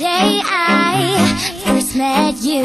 day I first met you,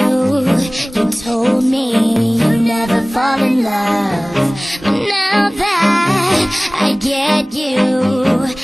you told me you never fall in love. But now that I get you,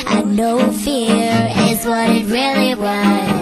I know fear is what it really was.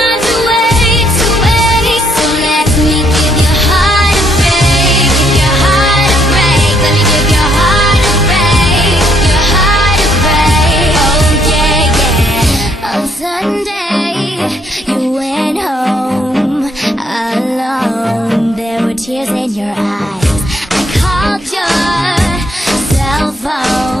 eyes. I called your cell phone.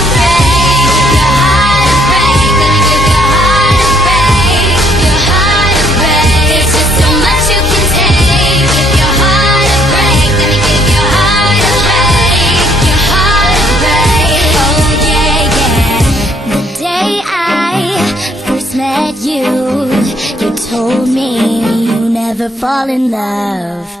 To fall in love.